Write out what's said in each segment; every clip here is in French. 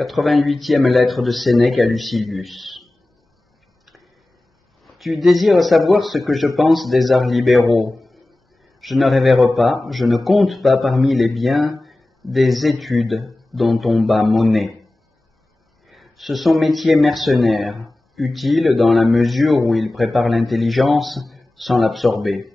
88e lettre de Sénèque à Lucilius. Tu désires savoir ce que je pense des arts libéraux. Je ne révère pas, je ne compte pas parmi les biens des études dont on bat monnaie. Ce sont métiers mercenaires, utiles dans la mesure où ils préparent l'intelligence sans l'absorber.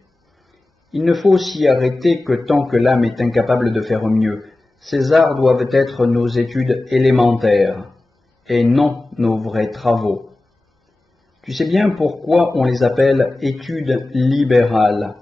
Il ne faut s'y arrêter que tant que l'âme est incapable de faire mieux, ces arts doivent être nos études élémentaires et non nos vrais travaux. Tu sais bien pourquoi on les appelle études libérales,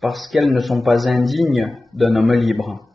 parce qu'elles ne sont pas indignes d'un homme libre.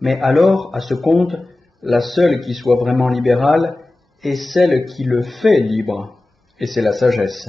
Mais alors, à ce compte, la seule qui soit vraiment libérale est celle qui le fait libre, et c'est la sagesse,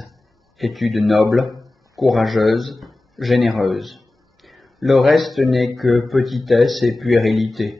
étude noble, courageuse, généreuse. Le reste n'est que petitesse et puérilité.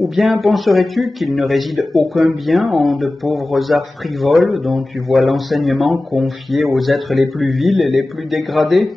Ou bien penserais-tu qu'il ne réside aucun bien en de pauvres arts frivoles dont tu vois l'enseignement confié aux êtres les plus vils et les plus dégradés?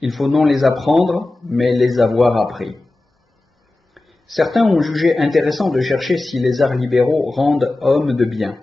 Il faut non les apprendre, mais les avoir appris. Certains ont jugé intéressant de chercher si les arts libéraux rendent hommes de bien.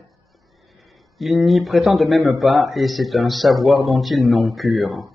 Ils n'y prétendent même pas, et c'est un savoir dont ils n'ont cure.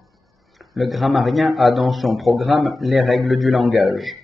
Le grammarien a dans son programme les règles du langage.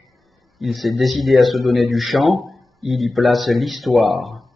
Il s'est décidé à se donner du chant, il y place l'histoire.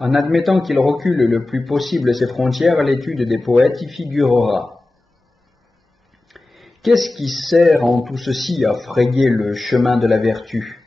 En admettant qu'il recule le plus possible ses frontières, l'étude des poètes y figurera. Qu'est-ce qui sert en tout ceci à frayer le chemin de la vertu?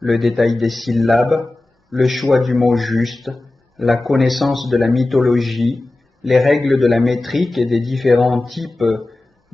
Le détail des syllabes, le choix du mot juste, la connaissance de la mythologie, les règles de la métrique et des différents types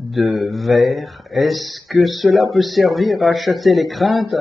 de vers, est-ce que cela peut servir à chasser les craintes,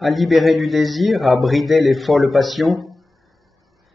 à libérer du désir, à brider les folles passions?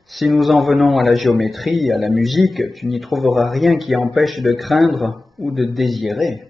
Si nous en venons à la géométrie, à la musique, tu n'y trouveras rien qui empêche de craindre ou de désirer.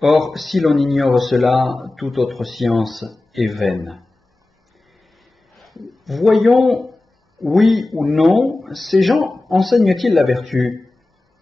Or, si l'on ignore cela, toute autre science est vaine. Voyons, oui ou non, ces gens enseignent-ils la vertu?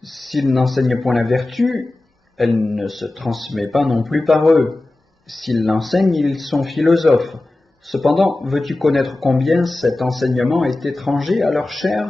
S'ils n'enseignent point la vertu, elle ne se transmet pas non plus par eux. S'ils l'enseignent, ils sont philosophes. Cependant, veux-tu connaître combien cet enseignement est étranger à leur chair?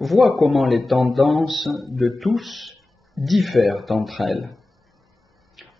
Vois comment les tendances de tous diffèrent entre elles.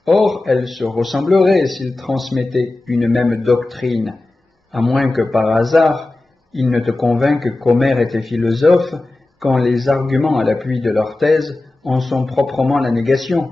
Or, elles se ressembleraient s'ils transmettaient une même doctrine, à moins que par hasard ils ne te convainquent qu'Homère était philosophe quand les arguments à l'appui de leur thèse en sont proprement la négation.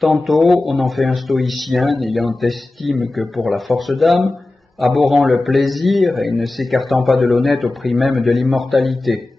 Tantôt on en fait un stoïcien n'ayant estime que pour la force d'âme, abhorrant le plaisir et ne s'écartant pas de l'honnête au prix même de l'immortalité.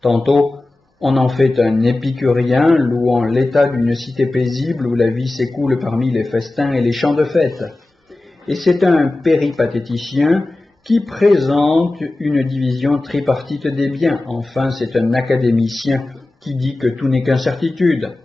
Tantôt on en fait un épicurien louant l'état d'une cité paisible où la vie s'écoule parmi les festins et les chants de fête. Et c'est un péripatéticien qui présente une division tripartite des biens. Enfin, c'est un académicien qui dit que tout n'est qu'incertitude.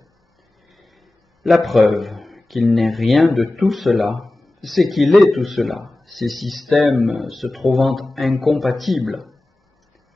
La preuve qu'il n'est rien de tout cela, c'est qu'il est tout cela, ces systèmes se trouvant incompatibles.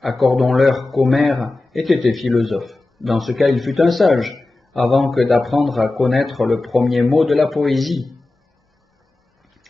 Accordons-leur qu'Homère ait été philosophe. Dans ce cas, il fut un sage, avant que d'apprendre à connaître le premier mot de la poésie.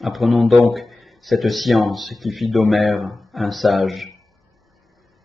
Apprenons donc cette science qui fit d'Homère un sage.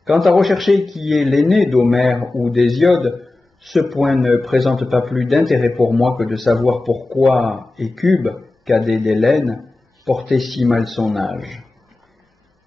Quant à rechercher qui est l'aîné d'Homère ou d'Hésiode, ce point ne présente pas plus d'intérêt pour moi que de savoir pourquoi Écube, cadet d'Hélène, portait si mal son âge.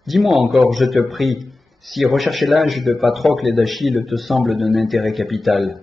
Dis-moi encore, je te prie, si rechercher l'âge de Patrocle et d'Achille te semble d'un intérêt capital.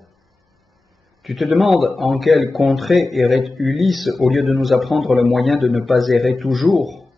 Tu te demandes en quelle contrée errait Ulysse au lieu de nous apprendre le moyen de ne pas errer toujours?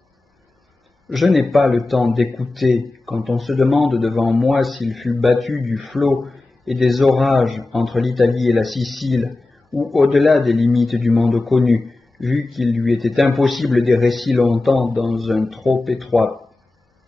Je n'ai pas le temps d'écouter quand on se demande devant moi s'il fut battu du flot et des orages entre l'Italie et la Sicile, ou au-delà des limites du monde connu, vu qu'il lui était impossible d'errer si longtemps dans un trop étroit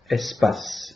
espace.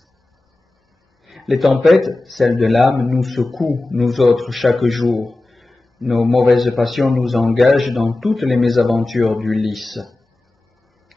Les tempêtes, celles de l'âme, nous secouent, nous autres, chaque jour. Nos mauvaises passions nous engagent dans toutes les mésaventures d'Ulysse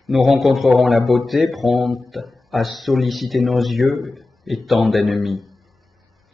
nous rencontrerons la beauté prompte à solliciter nos yeux et tant d'ennemis.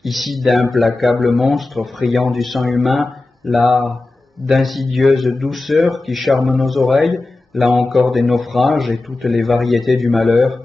Ici d'implacables monstres friands du sang humain, là d'insidieuses douceurs qui charment nos oreilles, là encore des naufrages et toutes les variétés du malheur.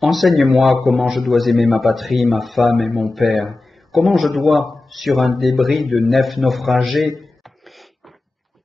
Enseigne-moi comment je dois aimer ma patrie, ma femme et mon père, comment je dois, sur un débris de nef naufragé,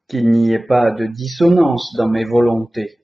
qu'il n'y ait pas de dissonance dans mes volontés.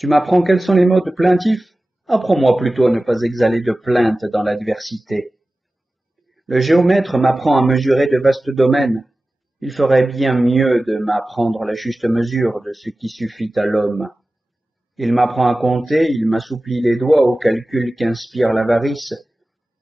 Tu m'apprends quels sont les mots plaintifs? Apprends-moi plutôt à ne pas exhaler de plaintes dans l'adversité. Le géomètre m'apprend à mesurer de vastes domaines. Il ferait bien mieux de m'apprendre la juste mesure de ce qui suffit à l'homme. Il m'apprend à compter, il m'assouplit les doigts au calcul qu'inspire l'avarice.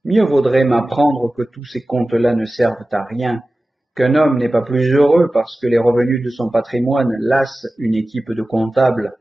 Mieux vaudrait m'apprendre que tous ces comptes-là ne servent à rien, qu'un homme n'est pas plus heureux parce que les revenus de son patrimoine lassent une équipe de comptables,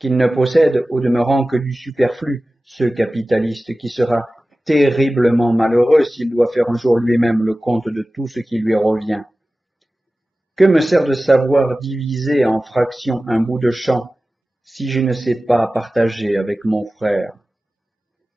qu'il ne possède au demeurant que du superflu, ce capitaliste qui sera terriblement malheureux s'il doit faire un jour lui-même le compte de tout ce qui lui revient. Que me sert de savoir diviser en fractions un bout de champ si je ne sais pas partager avec mon frère?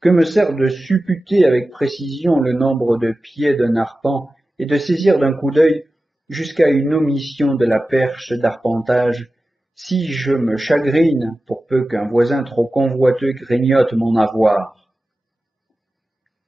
Que me sert de supputer avec précision le nombre de pieds d'un arpent et de saisir d'un coup d'œil jusqu'à une omission de la perche d'arpentage si je me chagrine pour peu qu'un voisin trop convoiteux grignote mon avoir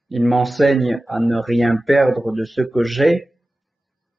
il m'enseigne à ne rien perdre de ce que j'ai,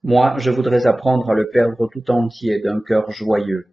moi je voudrais apprendre à le perdre tout entier d'un cœur joyeux.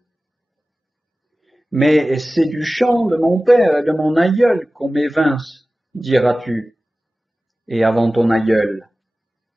Mais c'est du chant de mon père et de mon aïeul qu'on m'évince, diras-tu. Et avant ton aïeul,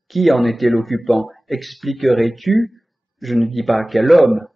qui en était l'occupant? Expliquerais-tu, je ne dis pas quel homme,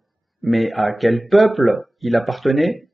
mais à quel peuple il appartenait?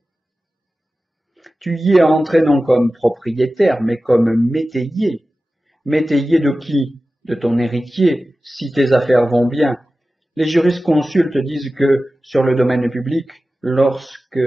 Tu y es entré non comme propriétaire, mais comme métayer. Métayer de qui? De ton héritier, si tes affaires vont bien. Les jurisconsultes disent que, sur le domaine public, lorsque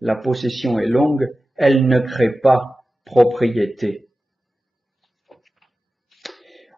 la possession est longue, elle ne crée pas propriété.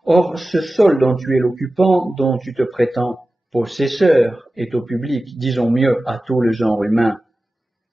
Or, ce sol dont tu es l'occupant, dont tu te prétends possesseur, est au public, disons mieux à tout le genre humain.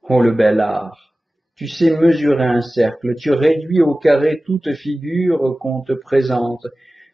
Oh le bel art tu sais mesurer un cercle, tu réduis au carré toute figure qu'on te présente,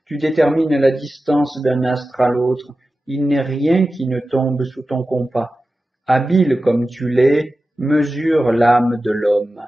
tu détermines la distance d'un astre à l'autre, il n'est rien qui ne tombe sous ton compas. Habile comme tu l'es, mesure l'âme de l'homme.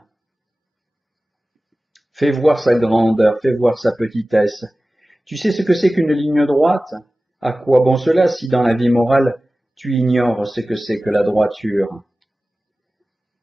Fais voir sa grandeur, fais voir sa petitesse. Tu sais ce que c'est qu'une ligne droite? À quoi bon cela si dans la vie morale tu ignores ce que c'est que la droiture?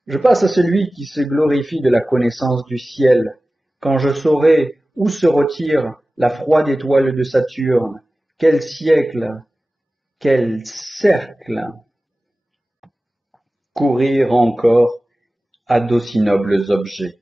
Je passe à celui qui se glorifie de la connaissance du ciel, quand je saurai où se retire la froide étoile de Saturne, quel siècle, quel cercle? Courir encore à d'aussi nobles objets.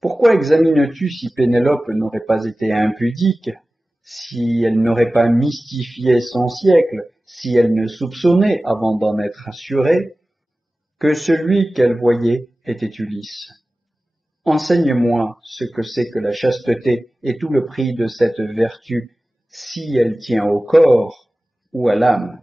Pourquoi examines-tu si Pénélope n'aurait pas été impudique, si elle n'aurait pas mystifié son siècle, si elle ne soupçonnait, avant d'en être assurée, que celui qu'elle voyait était Ulysse. Enseigne-moi ce que c'est que la chasteté et tout le prix de cette vertu, si elle tient au corps ou à l'âme.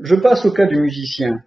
Je passe au cas du musicien.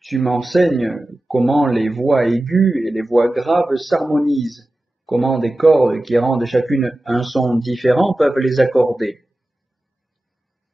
Tu m'enseignes comment les voix aiguës et les voix graves s'harmonisent, comment des cordes qui rendent chacune un son différent peuvent les accorder.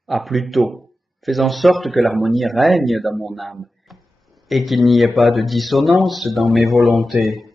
Ah plutôt, Fais en sorte que l'harmonie règne dans mon âme, et qu'il n'y ait pas de dissonance dans mes volontés.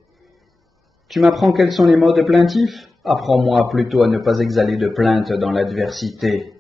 Tu m'apprends quels sont les modes plaintifs? Apprends-moi plutôt à ne pas exhaler de plaintes dans l'adversité.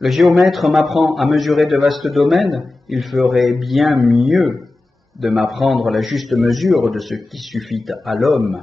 Le géomètre m'apprend à mesurer de vastes domaines, il ferait bien mieux de m'apprendre la juste mesure de ce qui suffit à l'homme.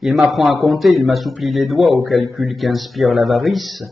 Il m'apprend à compter, il m'assouplit les doigts au calcul qu'inspire l'avarice,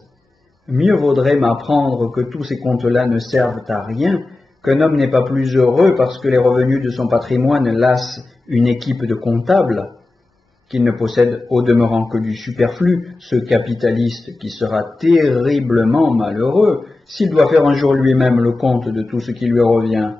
Mieux vaudrait m'apprendre que tous ces comptes-là ne servent à rien, qu'un homme n'est pas plus heureux parce que les revenus de son patrimoine lassent une équipe de comptables, qu'il ne possède au demeurant que du superflu, ce capitaliste qui sera terriblement malheureux s'il doit faire un jour lui-même le compte de tout ce qui lui revient.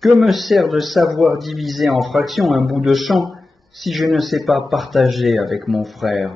Que me sert de savoir diviser en fractions un bout de champ si je ne sais pas partager avec mon frère?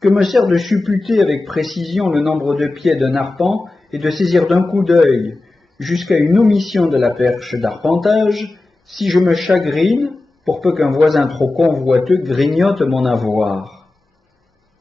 Que me sert de supputer avec précision le nombre de pieds d'un arpent et de saisir d'un coup d'œil jusqu'à une omission de la perche d'arpentage si je me chagrine pour peu qu'un voisin trop convoiteux grignote mon avoir?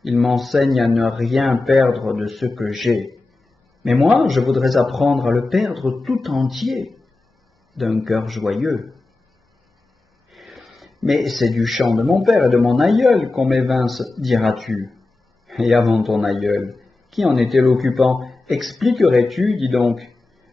Il m'enseigne à ne rien perdre de ce que j'ai. Mais moi, je voudrais apprendre à le perdre tout entier d'un cœur joyeux. Mais c'est du chant de mon père et de mon aïeul qu'on m'évince, diras-tu. Et avant ton aïeul, qui en était l'occupant, expliquerais-tu, dis donc,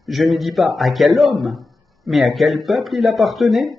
je ne dis pas à quel homme, mais à quel peuple il appartenait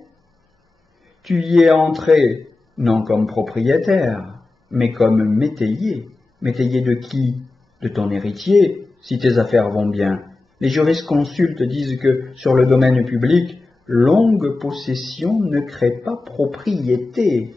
Tu y es entré, non comme propriétaire, mais comme métayer. Métayer de qui? De ton héritier, si tes affaires vont bien. Les jurisconsultes disent que, sur le domaine public, longue possession ne crée pas propriété.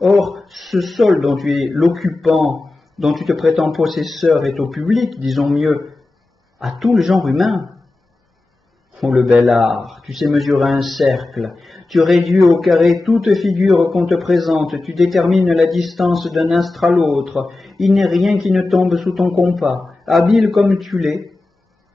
Or, ce sol dont tu es l'occupant, dont tu te prétends possesseur, est au public, disons mieux, à tout le genre humain. Oh le bel art, tu sais mesurer un cercle, tu réduis au carré toute figure qu'on te présente, tu détermines la distance d'un astre à l'autre, il n'est rien qui ne tombe sous ton compas, habile comme tu l'es.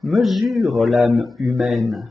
Mesure l'âme humaine,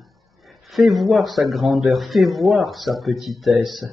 fais voir sa grandeur, fais voir sa petitesse.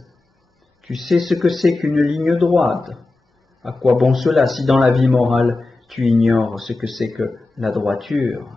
Tu sais ce que c'est qu'une ligne droite. À quoi bon cela si dans la vie morale tu ignores ce que c'est que la droiture?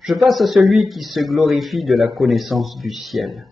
Je passe à celui qui se glorifie de la connaissance du ciel.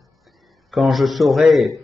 Quand je saurai,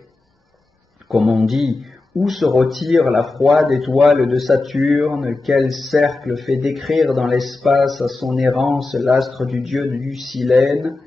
comme on dit, où se retire la froide étoile de Saturne, quel cercle fait décrire dans l'espace à son errance l'astre du dieu du Silène,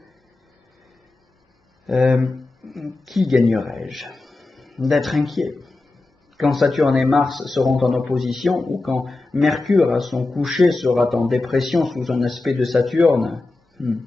euh, qui gagnerai-je D'être inquiet? Quand Saturne et Mars seront en opposition, ou quand Mercure à son coucher sera en dépression sous un aspect de Saturne, Hmm.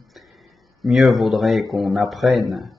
Mieux vaudrait qu'on apprenne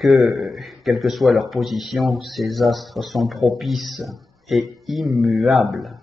que, quelle que soit leur position, ces astres sont propices et immuables.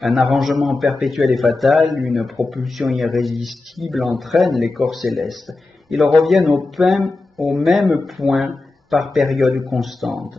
Un arrangement perpétuel et fatal, une propulsion irrésistible entraîne les corps célestes. Ils reviennent au, même point par période constante.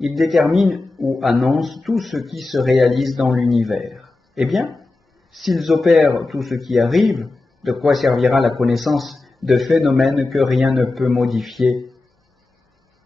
Ils déterminent ou annoncent tout ce qui se réalise dans l'univers. Eh bien, s'ils opèrent tout ce qui arrive, de quoi servira la connaissance de phénomènes que rien ne peut modifier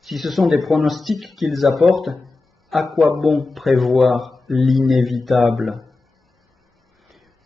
Si ce sont des pronostics qu'ils apportent, à quoi bon prévoir l'inévitable?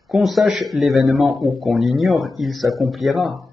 Qu'on sache l'événement ou qu'on l'ignore, il s'accomplira.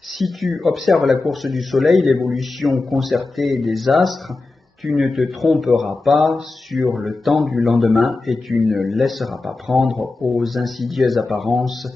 Si tu observes la course du Soleil, l'évolution concertée des astres, tu ne te tromperas pas sur le temps du lendemain et tu ne laisseras pas prendre aux insidieuses apparences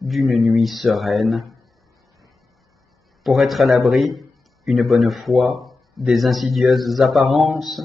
d'une nuit sereine, pour être à l'abri, une bonne fois, des insidieuses apparences,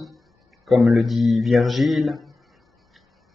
comme le dit Virgile,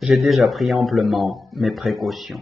j'ai déjà pris amplement mes précautions.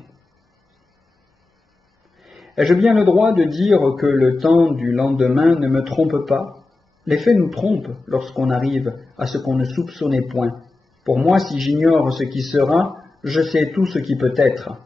Ai-je bien le droit de dire que le temps du lendemain ne me trompe pas? Les faits nous trompent lorsqu'on arrive à ce qu'on ne soupçonnait point. Pour moi, si j'ignore ce qui sera, je sais tout ce qui peut être.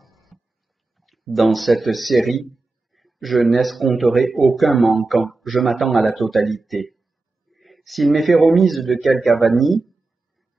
Dans cette série, je n'escompterai aucun manquant, je m'attends à la totalité. S'il m'est fait remise de quelque avanie,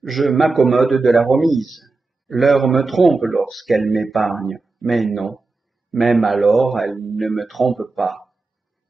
je m'accommode de la remise. L'heure me trompe lorsqu'elle m'épargne, mais non, même alors elle ne me trompe pas.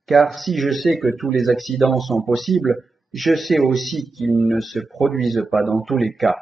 Car si je sais que tous les accidents sont possibles, je sais aussi qu'ils ne se produisent pas dans tous les cas.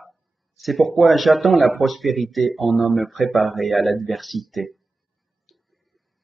C'est pourquoi j'attends la prospérité en homme préparé à l'adversité.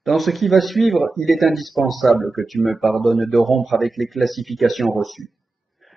Dans ce qui va suivre, il est indispensable que tu me pardonnes de rompre avec les classifications reçues.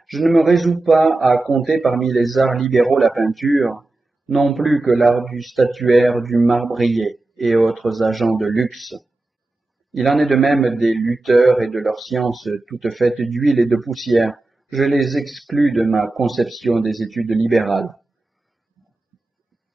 Je ne me résous pas à compter parmi les arts libéraux la peinture, non plus que l'art du statuaire, du marbrier et autres agents de luxe. Il en est de même des lutteurs et de leur science toute faite d'huile et de poussière. Je les exclus de ma conception des études libérales.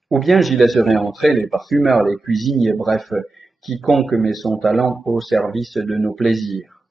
Ou bien j'y laisserai entrer les parfumeurs, les cuisiniers, bref, quiconque met son talent au service de nos plaisirs.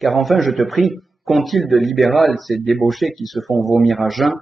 Car enfin, je te prie, qu'ont-ils de libéral ces débauchés qui se font vomir à jeun,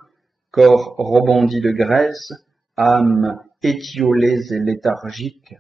corps rebondi de graisse, âmes étiolées et léthargiques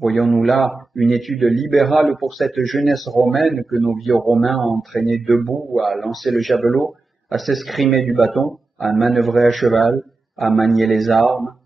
Voyons-nous là une étude libérale pour cette jeunesse romaine que nos vieux romains entraînaient debout à lancer le javelot, à s'escrimer du bâton, à manœuvrer à cheval, à manier les armes,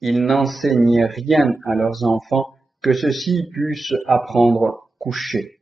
ils n'enseignaient rien à leurs enfants que ceux-ci puissent apprendre coucher.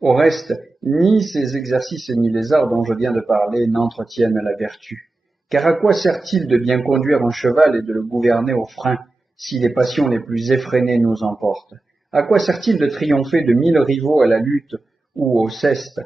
Au reste, ni ces exercices ni les arts dont je viens de parler n'entretiennent la vertu. Car à quoi sert-il de bien conduire un cheval et de le gouverner au frein si les passions les plus effrénées nous emportent? À quoi sert-il de triompher de mille rivaux à la lutte ou au ceste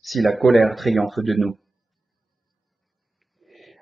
si la colère triomphe de nous?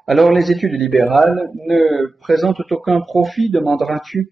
Alors les études libérales ne présentent aucun profit, demanderas-tu?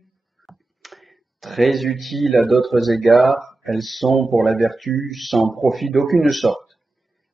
Très utiles à d'autres égards, elles sont pour la vertu sans profit d'aucune sorte.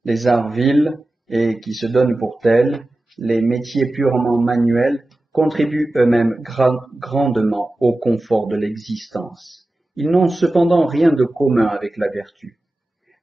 Les arts vils, et qui se donnent pour tels, les métiers purement manuels, contribuent eux-mêmes grandement au confort de l'existence. Ils n'ont cependant rien de commun avec la vertu.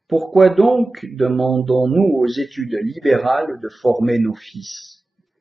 Pourquoi donc demandons-nous aux études libérales de former nos fils?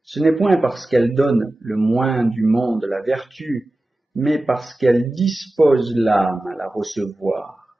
Ce n'est point parce qu'elles donnent le moins du monde la vertu, mais parce qu'elles disposent l'âme à la recevoir.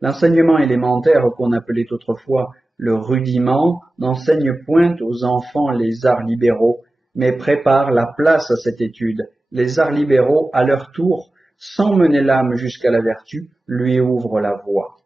L'enseignement élémentaire qu'on appelait autrefois le rudiment n'enseigne point aux enfants les arts libéraux, mais prépare la place à cette étude. Les arts libéraux, à leur tour, sans mener l'âme jusqu'à la vertu, lui ouvrent la voie.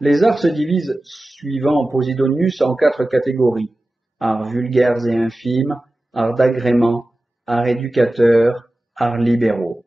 Les arts se divisent, suivant Posidonius, en quatre catégories. Arts vulgaires et infimes, arts d'agrément, arts éducateurs, arts libéraux.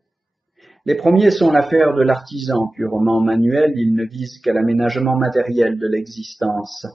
Les premiers sont l'affaire de l'artisan purement manuel, ils ne visent qu'à l'aménagement matériel de l'existence.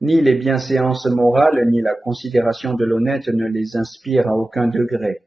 Ni les bienséances morales, ni la considération de l'honnête ne les inspirent à aucun degré.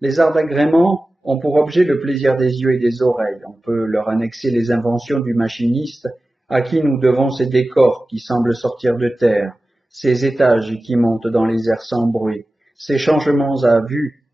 Les arts d'agrément ont pour objet le plaisir des yeux et des oreilles. On peut leur annexer les inventions du machiniste, à qui nous devons ces décors qui semblent sortir de terre, ces étages qui montent dans les airs sans bruit, ces changements à vue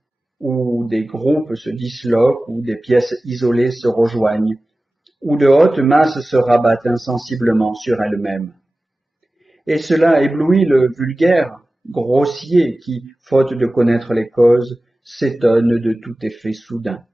où des groupes se disloquent, où des pièces isolées se rejoignent, où de hautes masses se rabattent insensiblement sur elles-mêmes. Et cela éblouit le vulgaire, grossier, qui, faute de connaître les causes, s'étonne de tout effet soudain.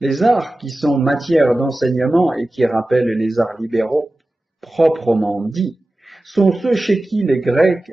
Les arts qui sont matière d'enseignement et qui rappellent les arts libéraux proprement dits sont ceux chez qui les Grecs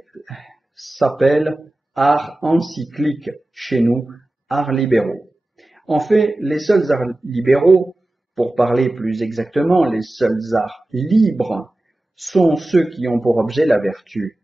s'appellent arts encycliques, chez nous arts libéraux. En fait, les seuls arts libéraux, pour parler plus exactement, les seuls arts libres, sont ceux qui ont pour objet la vertu.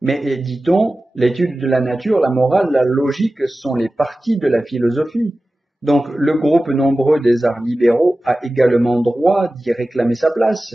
Mais dit-on, l'étude de la nature, la morale, la logique sont les parties de la philosophie. Donc le groupe nombreux des arts libéraux a également droit d'y réclamer sa place.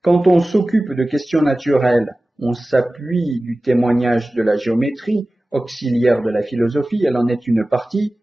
Quand on s'occupe de questions naturelles, on s'appuie du témoignage de la géométrie, auxiliaire de la philosophie, elle en est une partie.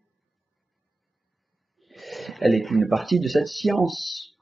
Elle est une partie de cette science.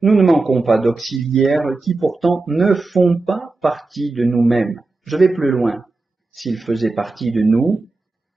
Nous ne manquons pas d'auxiliaires qui pourtant ne font pas partie de nous-mêmes. Je vais plus loin. S'ils faisaient partie de nous,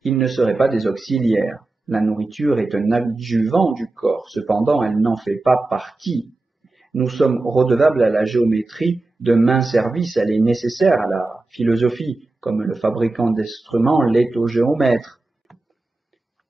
ils ne seraient pas des auxiliaires. La nourriture est un adjuvant du corps, cependant elle n'en fait pas partie. Nous sommes redevables à la géométrie de main service, elle est nécessaire à la philosophie, comme le fabricant d'instruments l'est au géomètre.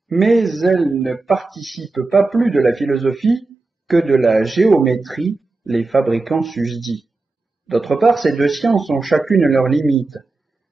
Mais elle ne participe pas plus de la philosophie que de la géométrie les fabricants s'eussent dit. D'autre part, ces deux sciences ont chacune leurs limites.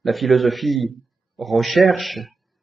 La philosophie recherche,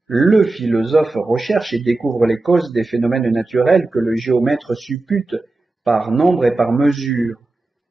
le philosophe recherche et découvre les causes des phénomènes naturels que le géomètre suppute par nombre et par mesure.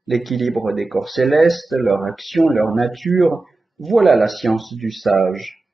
L'équilibre des corps célestes, leur action, leur nature, voilà la science du sage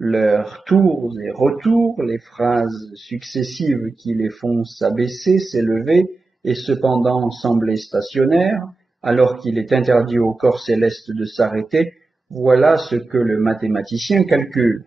leurs tours et retours, les phrases successives qui les font s'abaisser, s'élever, et cependant sembler stationnaires, alors qu'il est interdit au corps céleste de s'arrêter, voilà ce que le mathématicien calcule.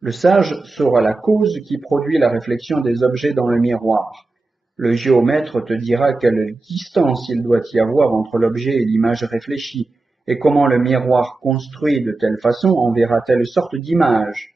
Le sage saura la cause qui produit la réflexion des objets dans le miroir. Le géomètre te dira quelle distance il doit y avoir entre l'objet et l'image réfléchie, et comment le miroir construit de telle façon enverra telle sorte d'image.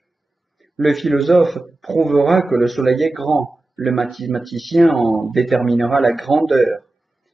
Le philosophe prouvera que le soleil est grand, le mathématicien en déterminera la grandeur.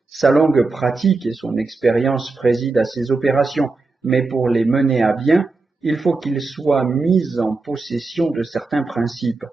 Sa longue pratique et son expérience président à ces opérations, mais pour les mener à bien, il faut qu'il soit mis en possession de certains principes.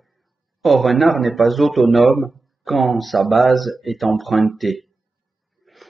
Or un art n'est pas autonome quand sa base est empruntée.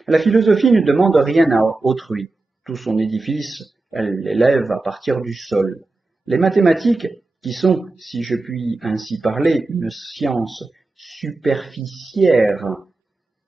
La philosophie ne demande rien à autrui son édifice, elle l'élève à partir du sol. Les mathématiques, qui sont, si je puis ainsi parler, une science superficiaire,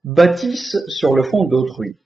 bâtissent sur le fond d'autrui.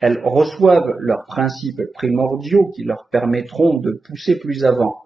Elles reçoivent leurs principes primordiaux qui leur permettront de pousser plus avant.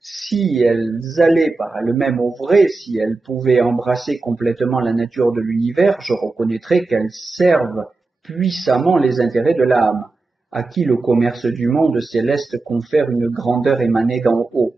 Si elles allaient par elles-mêmes au vrai, si elles pouvaient embrasser complètement la nature de l'univers, je reconnaîtrais qu'elles servent puissamment les intérêts de l'âme, à qui le commerce du monde céleste confère une grandeur émanée d'en haut.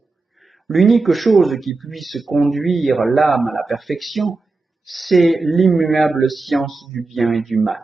L'unique chose qui puisse conduire l'âme à la perfection, c'est l'immuable science du bien et du mal.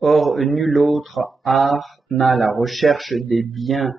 Or, nul autre art n'a la recherche des biens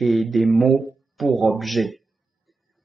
et des maux pour objet.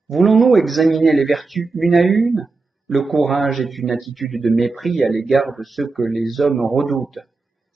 Voulons-nous examiner les vertus une à une? Le courage est une attitude de mépris à l'égard de ceux que les hommes redoutent.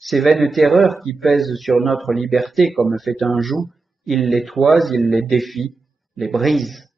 Ces vaines terreurs qui pèsent sur notre liberté comme fait un joug, il les toise, il les défie, les brise.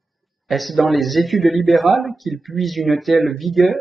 Est-ce dans les études libérales qu'il puise une telle vigueur?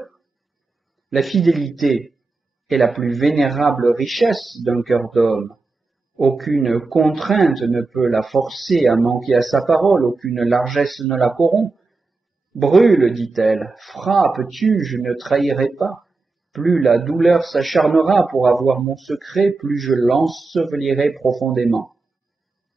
La fidélité est la plus vénérable richesse d'un cœur d'homme. Aucune contrainte ne peut la forcer à manquer à sa parole, aucune largesse ne la corrompt. Brûle, dit-elle, frappe, tue, je ne trahirai pas. Plus la douleur s'acharnera pour avoir mon secret, plus je l'ensevelirai profondément.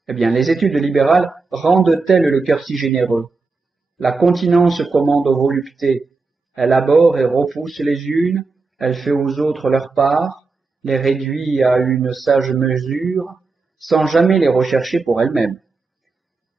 Eh bien, les études libérales rendent-elles le cœur si généreux? La continence commande aux voluptés. Elle aborde et repousse les unes, elle fait aux autres leur part, les réduit à une sage mesure, sans jamais les rechercher pour elle-même.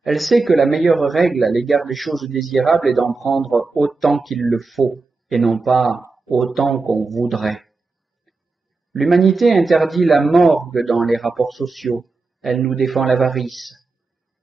Elle sait que la meilleure règle à l'égard des choses désirables est d'en prendre autant qu'il le faut, et non pas autant qu'on voudrait. L'humanité interdit la morgue dans les rapports sociaux, elle nous défend l'avarice.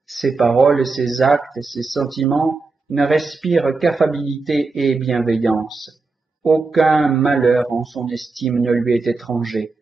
Ses paroles, ses actes, ses sentiments ne respirent qu'affabilité et bienveillance. Aucun malheur en son estime ne lui est étranger.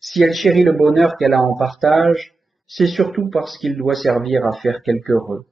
Si elle chérit le bonheur qu'elle a en partage, c'est surtout parce qu'il doit servir à faire quelque heureux.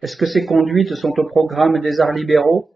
Est-ce que ses conduites sont au programme des arts libéraux?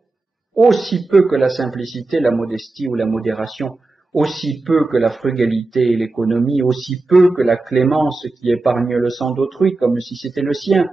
Aussi peu que la simplicité, la modestie ou la modération, aussi peu que la frugalité et l'économie, aussi peu que la clémence qui épargne le sang d'autrui comme si c'était le sien,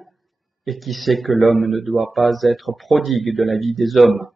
et qui sait que l'homme ne doit pas être prodigue de la vie des hommes.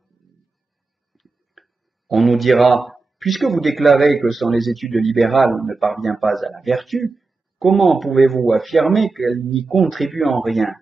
On nous dira, puisque vous déclarez que sans les études libérales on ne parvient pas à la vertu, comment pouvez-vous affirmer qu'elle n'y contribue en rien?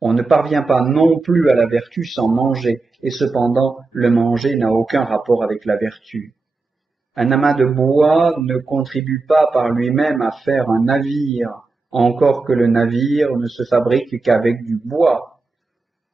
On ne parvient pas non plus à la vertu sans manger, et cependant le manger n'a aucun rapport avec la vertu. Un amas de bois ne contribue pas par lui-même à faire un navire, encore que le navire ne se fabrique qu'avec du bois.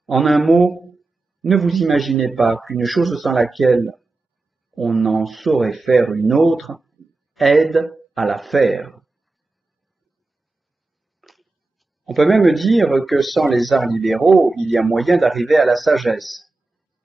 En un mot, ne vous imaginez pas qu'une chose sans laquelle on n'en saurait faire une autre aide à la faire. On peut même dire que sans les arts libéraux, il y a moyen d'arriver à la sagesse,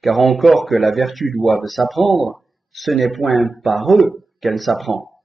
car encore que la vertu doive s'apprendre, ce n'est point par eux qu'elle s'apprend.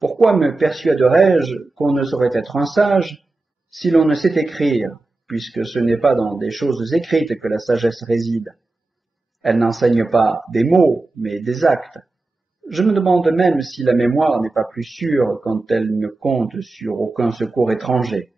Pourquoi me persuaderais-je qu'on ne saurait être un sage si l'on ne sait écrire puisque ce n'est pas dans des choses écrites que la sagesse réside? Elle n'enseigne pas des mots, mais des actes. Je me demande même si la mémoire n'est pas plus sûre quand elle ne compte sur aucun secours étranger.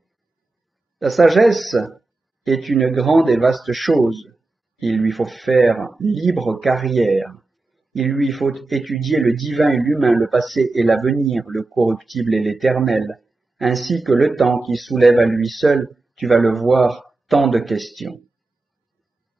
La sagesse est une grande et vaste chose. Il lui faut faire libre carrière. Il lui faut étudier le divin et l'humain, le passé et l'avenir, le corruptible et l'éternel, ainsi que le temps qui soulève à lui seul tu vas le voir, tant de questions.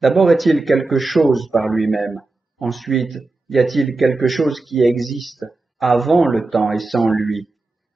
D'abord est-il quelque chose par lui-même Ensuite, y a-t-il quelque chose qui existe avant le temps et sans lui?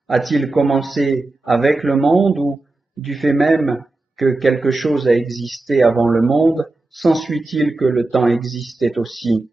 A-t-il commencé avec le monde ou, du fait même que quelque chose a existé avant le monde, s'ensuit-il que le temps existait aussi?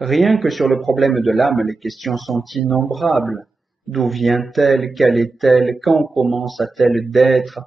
Rien que sur le problème de l'âme, les questions sont innombrables. D'où vient-elle? Quelle est-elle? Quand commence-t-elle d'être?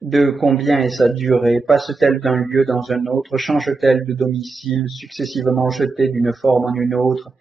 De combien est sa durée? Passe-t-elle d'un lieu dans un autre? Change-t-elle de domicile, successivement jetée d'une forme en une autre?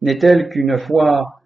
N'est-elle qu'une fois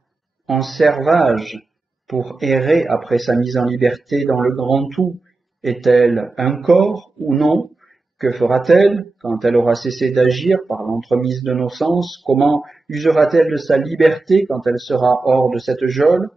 en servage? Pour errer après sa mise en liberté dans le grand tout. Est-elle un corps ou non? Que fera-t-elle quand elle aura cessé d'agir par l'entremise de nos sens? Comment usera-t-elle de sa liberté quand elle sera hors de cette geôle?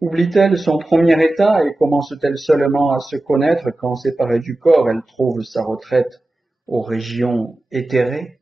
Oublie-t-elle son premier état et commence-t-elle seulement à se connaître quand séparée du corps elle trouve sa retraite aux régions éthérées?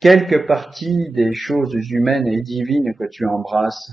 Quelque partie des choses humaines et divines que tu embrasses,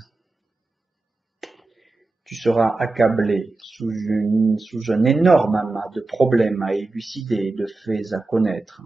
tu seras accablé sous, sous un énorme amas de problèmes à élucider de faits à connaître.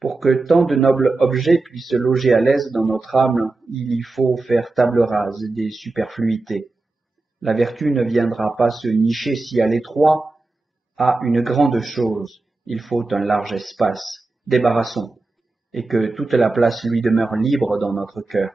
Pour que tant de nobles objets puissent loger à l'aise dans notre âme, il y faut faire table rase des superfluités. La vertu ne viendra pas se nicher si à l'étroit à une grande chose. Il faut un large espace. Débarrassons, et que toute la place lui demeure libre dans notre cœur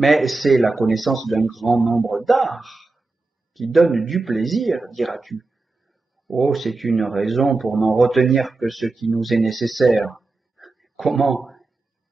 mais c'est la connaissance d'un grand nombre d'arts qui donne du plaisir, diras-tu. Oh, c'est une raison pour n'en retenir que ce qui nous est nécessaire. Comment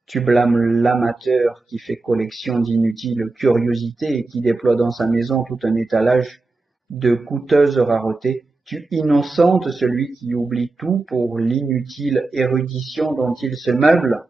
tu blâmes l'amateur qui fait collection d'inutiles curiosités et qui déploie dans sa maison tout un étalage de coûteuses raretés? Tu innocentes celui qui oublie tout pour l'inutile érudition dont il se meuble?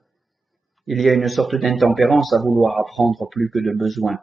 Il y a une sorte d'intempérance à vouloir apprendre plus que de besoin.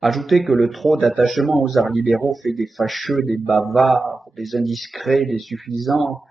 Ajoutez que le trop d'attachement aux arts libéraux fait des fâcheux, des bavards, des indiscrets, des suffisants,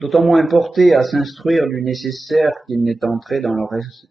d'autant moins portés à s'instruire du nécessaire qu'il n'est entré dans leur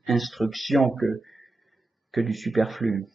instruction que, que du superflu.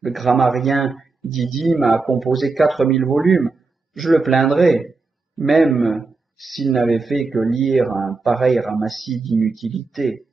Le grammarien Didyme a composé quatre mille volumes. Je le plaindrai, même s'il n'avait fait que lire un pareil ramassis d'inutilités.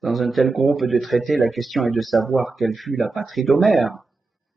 Dans un tel groupe de traités, la question est de savoir quelle fut la patrie d'Homère.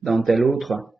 Dans tel autre,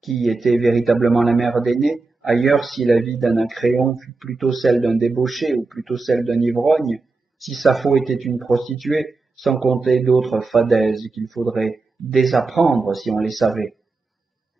qui était véritablement la mère d'aînés, ailleurs si la vie d'Anacréon fut plutôt celle d'un débauché ou plutôt celle d'un ivrogne, si Sappho était une prostituée, sans compter d'autres fadaises qu'il faudrait désapprendre si on les savait.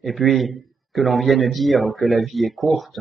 Et puis, que l'on vienne dire que la vie est courte,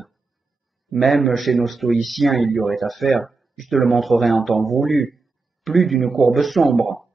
même chez nos stoïciens il y aurait à faire, je te le montrerai en temps voulu, plus d'une courbe sombre.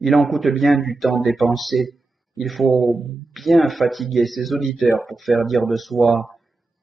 Il en coûte bien du temps dépensé. Il faut bien fatiguer ses auditeurs pour faire dire de soi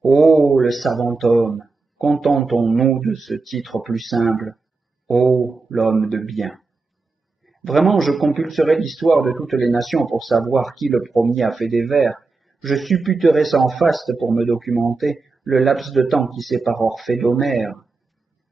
Oh, le savant homme, contentons-nous de ce titre plus simple. Oh, l'homme de bien. Vraiment, je compulserai l'histoire de toutes les nations pour savoir qui le premier a fait des vers. Je supputerai sans faste pour me documenter le laps de temps qui sépare Orphée d'Homère.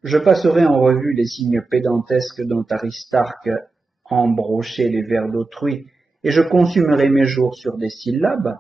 Je passerai en revue les signes pédantesques dont Aristarque embrochait les vers d'autrui, et je consumerai mes jours sur des syllabes.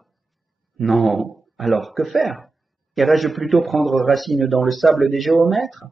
Non, alors que faire? Irais-je plutôt prendre racine dans le sable des géomètres?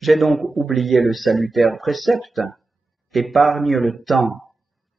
J'ai donc oublié le salutaire précepte. Épargne le temps.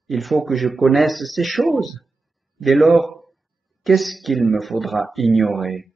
Il faut que je connaisse ces choses. Dès lors, qu'est-ce qu'il me faudra ignorer?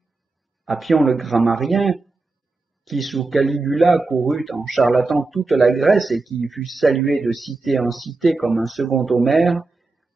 Appion le grammarien, qui sous Caligula courut en charlatan toute la Grèce et qui fut salué de cité en cité comme un second Homère,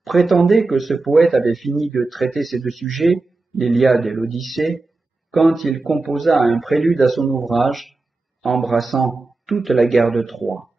prétendait que ce poète avait fini de traiter ces deux sujets, l'Iliade et l'Odyssée, quand il composa un prélude à son ouvrage, embrassant toute la guerre de Troie.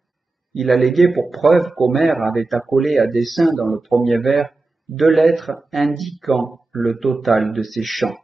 Il alléguait pour preuve qu'Homère avait accolé à dessein dans le premier vers deux lettres indiquant le total de ses chants.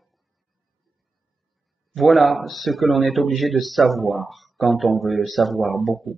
Voilà ce que l'on est obligé de savoir quand on veut savoir beaucoup.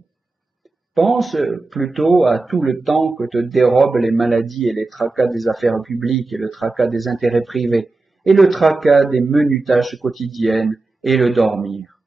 Pense plutôt à tout le temps que te dérobent les maladies et les tracas des affaires publiques et le tracas des intérêts privés et le tracas des menues tâches quotidiennes et le dormir.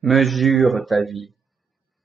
Mesure ta vie.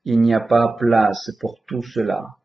Il n'y a pas place pour tout cela.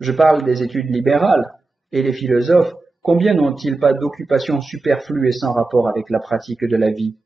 Je parle des études libérales et les philosophes, combien n'ont-ils pas d'occupations superflues et sans rapport avec la pratique de la vie?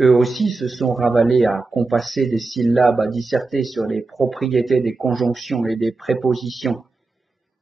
Eux aussi se sont ravalés à compasser des syllabes, à disserter sur les propriétés des conjonctions et des prépositions.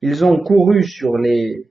Ils ont couru sur les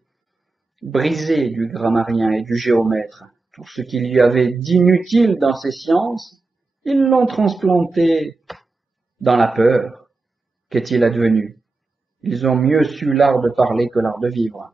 brisés du grammarien et du géomètre. Tout ce qu'il y avait d'inutile dans ces sciences, ils l'ont transplanté dans la peur. Qu'est-il advenu? Ils ont mieux su l'art de parler que l'art de vivre.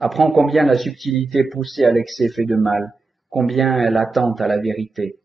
Apprends combien la subtilité poussée à l'excès fait de mal combien elle attente à la vérité.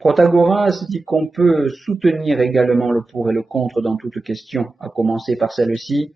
Protagoras dit qu'on peut soutenir également le pour et le contre dans toute question, à commencer par celle-ci.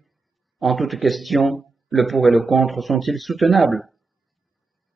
En toute question, le pour et le contre sont-ils soutenables?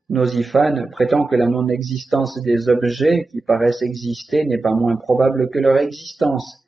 Nosifane prétend que la non-existence des objets qui paraissent exister n'est pas moins probable que leur existence.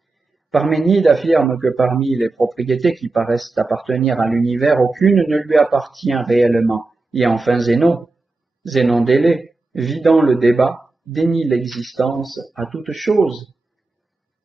Parménide affirme que parmi les propriétés qui paraissent appartenir à l'univers, aucune ne lui appartient réellement. Et enfin Zénon Zénon d'Élée, vidant le débat, dénie l'existence à toute chose.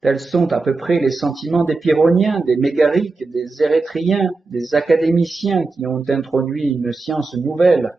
Tels sont à peu près les sentiments des Pyrrhoniens, des Mégariques, des Érythréens, des académiciens qui ont introduit une science nouvelle,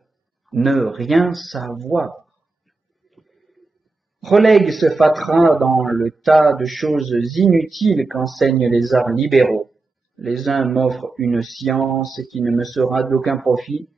ne rien savoir. Relègue ce fatras dans le tas de choses inutiles qu'enseignent les arts libéraux. Les uns m'offrent une science qui ne me sera d'aucun profit,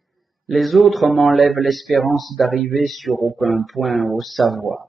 les autres m'enlèvent l'espérance d'arriver sur aucun point au savoir.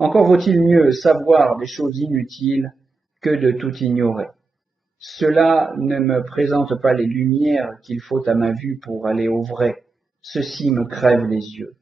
Encore vaut-il mieux savoir des choses inutiles que de tout ignorer. Cela ne me présente pas les lumières qu'il faut à ma vue pour aller au vrai. Ceci me crève les yeux.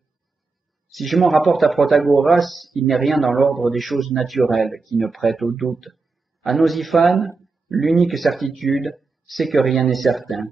Si je m'en rapporte à Protagoras, il n'est rien dans l'ordre des choses naturelles qui ne prête au doute. À Nosiphan, l'unique certitude, c'est que rien n'est certain.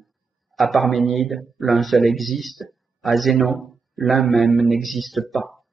À Parménide, l'un seul existe. À Zénon, l'un même n'existe pas.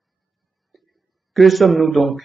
Que sommes-nous donc?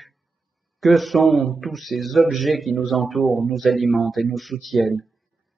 Que sont tous ces objets qui nous entourent, nous alimentent et nous soutiennent?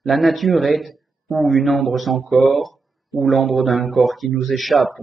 La nature est ou une ombre sans corps, ou l'ombre d'un corps qui nous échappe.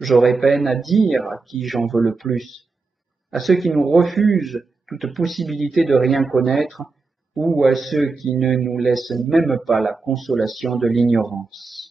J'aurais peine à dire à qui j'en veux le plus. À ceux qui nous refusent toute possibilité de rien connaître, ou à ceux qui ne nous laissent même pas la consolation de l'ignorance.